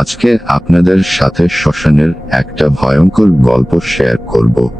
আজকে আপনাদের সাথে শ্মশানের একটা ভয়ঙ্কর গল্প শেয়ার করব।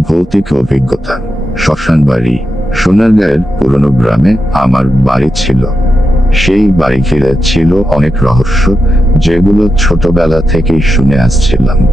ভৌতিক অভিজ্ঞতা। শ্মশান বাড়ি। সোনারগাঁয়ের পুরনো গ্রামে আমার বাড়ি ছিল। সেই বাড়ি ঘিরে ছিল অনেক রহস্য, যেগুলো ছোটবেলা থেকেই শুনে আসছিলাম।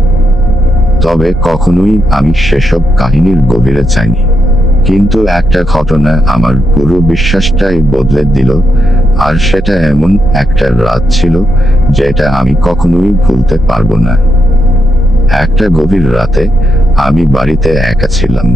তবে কখনোই আমি সেসব কাহিনীর গভীরে যাইনি। কিন্তু একটা ঘটনা আমার পুরো বিশ্বাসটাই বদলে দিল আর সেটা এমন একটা রাত ছিল যেটা আমি কখনোই ভুলতে পারব না। একটা গভীর রাতে আমি বাড়িতে একা ছিলাম।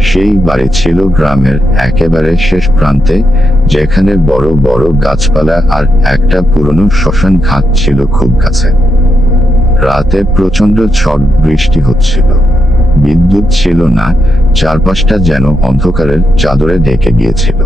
সেই বাড়ি ছিল গ্রামের একেবারে শেষ প্রান্তে, যেখানে বড় বড় গাছপালা আর একটা পুরনো শ্মশান ঘাট ছিল খুব কাছে। রাতে প্রচণ্ড ঝড় বৃষ্টি হচ্ছিল। বিদ্যুৎ ছিল না, চারপাশটা যেন অন্ধকারের চাদরে ঢেকে গিয়েছিল।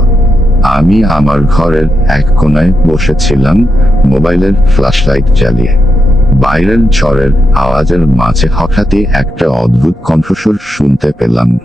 আমি আমার ঘরের এক কোনায় বসেছিলাম মোবাইলের ফ্ল্যাশলাইট জ্বালিয়ে। বাইরের ঝড়ের আওয়াজের মাঝে হঠাৎই একটা অদ্ভুত কণ্ঠস্বর শুনতে পেলাম।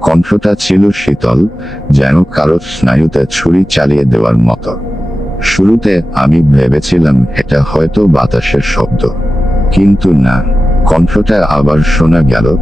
কণ্ঠটা ছিল শীতল, যেন কারও স্নায়ুতে ছুরি চালিয়ে দেওয়ার মতো। শুরুতে আমি ভেবেছিলাম এটা হয়তো বাতাসের শব্দ। কিন্তু না, কণ্ঠটা আবার শোনা গেল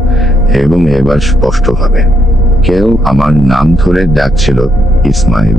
এবং এবার স্পষ্টভাবে কেউ আমার নাম ধরে ডাকছিল, ইসমাইল।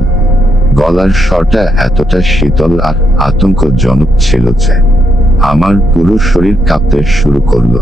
গলার স্বরটা এতটা শীতল আর আতঙ্কজনক ছিল যে আমার পুরো শরীর কাঁপতে শুরু করল।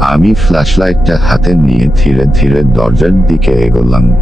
আমি ফ্ল্যাশলাইটটা হাতে নিয়ে ধীরে ধীরে দরজার দিকে এগোলাম।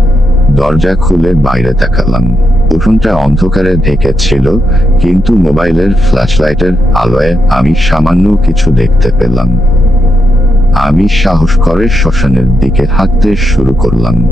দরজা খুলে বাইরে তাকালাম। উঠোনটা অন্ধকারে ঢেকে ছিল কিন্তু মোবাইলের ফ্ল্যাশলাইটের আলোয় আমি সামান্য কিছু দেখতে পেলাম। আমি সাহস করে শ্মশানের দিকে হাঁটতে শুরু করলাম।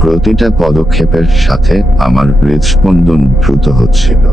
প্রতিটা পদক্ষেপের সাথে আমার হৃদস্পন্দন দ্রুত হচ্ছিল।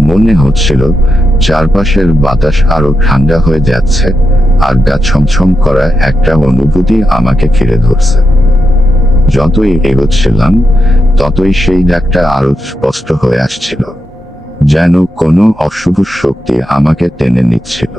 মনে হচ্ছিল, চারপাশের বাতাস আরও ঠান্ডা হয়ে যাচ্ছে, আর গা ছমছম করা একটা অনুভূতি আমাকে ঘিরে ধরছে। যতই এগোচ্ছিলাম, ততই সেই ডাকটা আরও স্পষ্ট হয়ে আসছিল, যেন কোনো অশুভ শক্তি আমাকে টেনে নিচ্ছিল।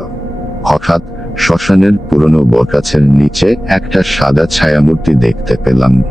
হঠাৎ শ্মশানের পুরনো বটগাছের নিচে একটা সাদা ছায়ামূর্তি দেখতে পেলাম।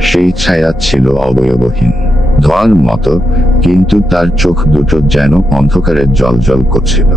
সেই ছায়া ছিল অবয়বহীন, ধোয়ার মতো, কিন্তু তার চোখ দুটো যেন অন্ধকারে জল জল করছিল।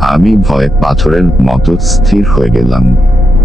আমি ভয়ে পাথরের মতো স্থির হয়ে গেলাম।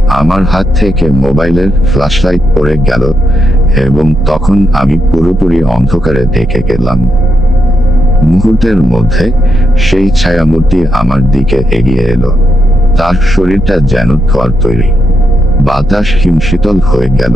আমার হাত থেকে মোবাইলের ফ্ল্যাশলাইট পড়ে গেল, এবং তখন আমি পুরোপুরি অন্ধকারে দেখে গেলাম। মুহূর্তের মধ্যে সেই ছায়ামূর্তি আমার দিকে এগিয়ে এলো। তার শরীরটা যেন ধোয়ার তৈরি। বাতাস হিমশীতল হয়ে গেল।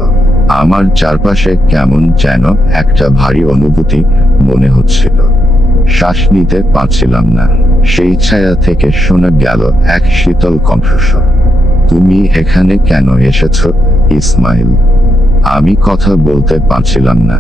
আমার চারপাশে কেমন যেন একটা ভারী অনুভূতি মনে হচ্ছিল। শ্বাস নিতে পারছিলাম না। সেই ছায়া থেকে শোনা গেল এক শীতল কণ্ঠস্বর। তুমি এখানে কেন এসেছ, ইসমাইল? আমি কথা বলতে পারছিলাম না।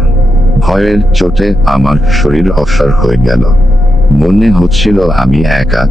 ভয়ের চোটে আমার শরীর অসার হয়ে গেল। মনে হচ্ছিল আমি একা,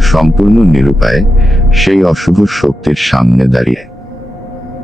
সম্পূর্ণ নিরুপায়, সেই অশুভ শক্তির সামনে দাঁড়িয়ে।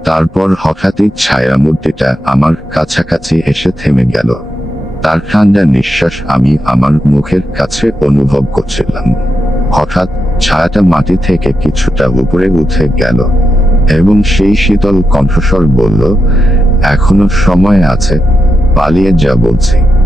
তারপর হঠাৎই ছায়ামূর্তিটা আমার কাছাকাছি এসে থেমে গেল। তার ঠান্ডা নিঃশ্বাস আমি আমার মুখের কাছে অনুভব করছিলাম। হঠাৎ ছায়াটা মাটি থেকে কিছুটা উপরে উঠে গেল এবং সেই শীতল কণ্ঠস্বর বলল, এখনও সময় আছে, পালিয়ে যা বলছি।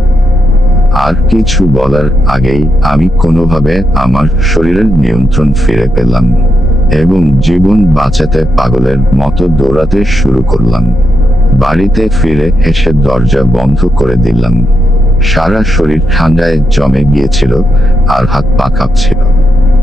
আর কিছু বলার আগেই আমি কোনোভাবে আমার শরীরের নিয়ন্ত্রণ ফিরে পেলাম এবং জীবন বাঁচাতে পাগলের মতো দৌড়াতে শুরু করলাম। বাড়িতে ফিরে এসে দরজা বন্ধ করে দিলাম। সারা শরীর ঠান্ডায় জমে গিয়েছিল আর হাত পা কাঁপছিল।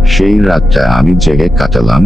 সেই রাতটা আমি জেগে কাটালাম,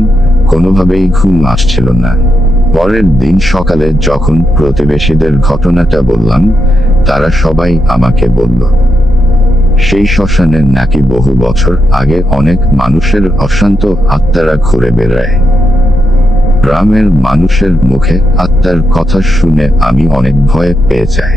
কোনোভাবেই ঘুম আসছিল না। পরের দিন সকালে যখন প্রতিবেশীদের ঘটনাটা বললাম তারা সবাই আমাকে বলল, সেই শ্মশানে নাকি বহু বছর আগে অনেক মানুষের অশান্ত আত্মারা ঘুরে বেড়ায়। গ্রামের মানুষের মুখে আত্মার কথা শুনে আমি অনেক ভয় পেয়ে যাই।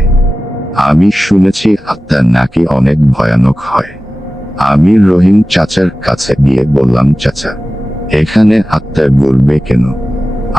আমি শুনেছি আত্মা নাকি অনেক ভয়ানক হয়। আমি রহিম চাচার কাছে গিয়ে বললাম, চাচা, এখানে আত্মা ঘুরবে কেন?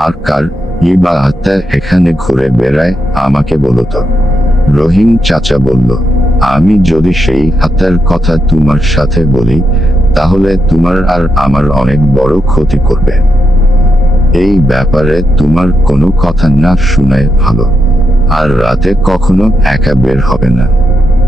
আর কার? ই বা আত্মা এখানে ঘুরে বেড়ায়, আমাকে বলো তো। রহিম চাচা বলল, আমি যদি সেই আত্মার কথা তোমার সাথে বলি, তাহলে তোমার আর আমার অনেক বড় ক্ষতি করবে। এই ব্যাপারে তোমার কোনো কথা না শুনায় ভালো। আর রাতে কখনো একা বের হবে না।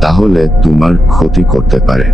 তাহলে তোমার ক্ষতি করতে পারে।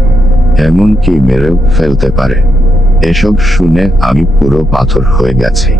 এমনকি মেরেও ফেলতে পারে। এসব শুনে আমি পুরো পাথর হয়ে গেছি।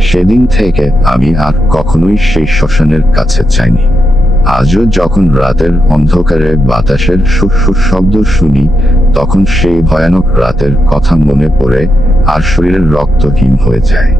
সেদিন থেকে আমি আর কখনোই সেই শ্মশানের কাছে চাইনি আজও যখন রাতের অন্ধকারে বাতাসের সুর শব্দ শুনি, তখন সেই ভয়ানক রাতের কথা মনে পড়ে আর শরীরের রক্ত হিম হয়ে যায়।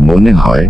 মনে হয়,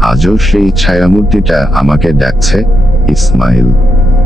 আজও সেই ছায়ামূর্তিটা আমাকে ডাকছে ইসমাইল।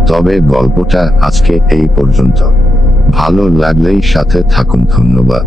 তবে গল্পটা আজকে এই পর্যন্ত। ভালো লাগলেই সাথে থাকুন, ধন্যবাদ।